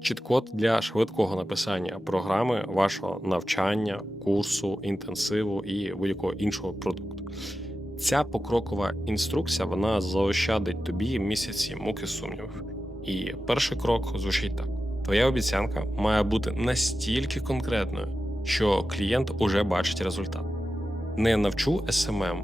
чіт-код для швидкого написання програми вашого навчання, курсу, інтенсиву і будь-якого іншого продукту. Ця покрокова інструкція вона заощадить тобі місяці муки сумнівів. І перший крок звучить так: твоя обіцянка має бути настільки конкретною, що клієнт уже бачить результат. Не навчу SMM,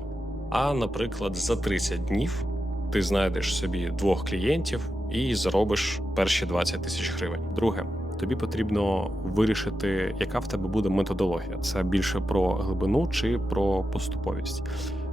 а, наприклад, за 30 днів ти знайдеш собі двох клієнтів і заробиш перші 20 тисяч гривень. Друге, тобі потрібно вирішити, яка в тебе буде методологія. Це більше про глибину чи про поступовість.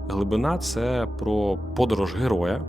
Глибина це про подорож героя,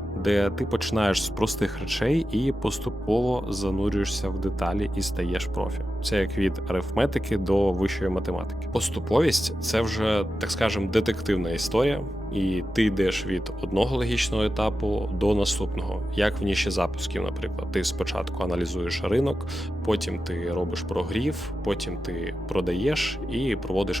де ти починаєш з простих речей і поступово занурюєшся в деталі і стаєш профі. Це як від арифметики до вищої математики. Поступовість це вже, так скажем, детективна історія, і ти йдеш від одного логічного етапу до наступного, як в ніші запусків, наприклад. Ти спочатку аналізуєш ринок, потім ти робиш прогрів, потім ти продаєш і проводиш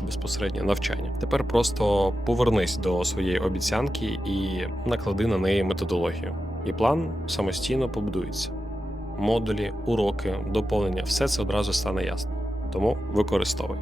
безпосереднє навчання. Тепер просто повернись до своєї обіцянки і наклади на неї методологію. І план самостійно побудується. Модулі, уроки, доповнення все це одразу стане ясно. Тому використовуй.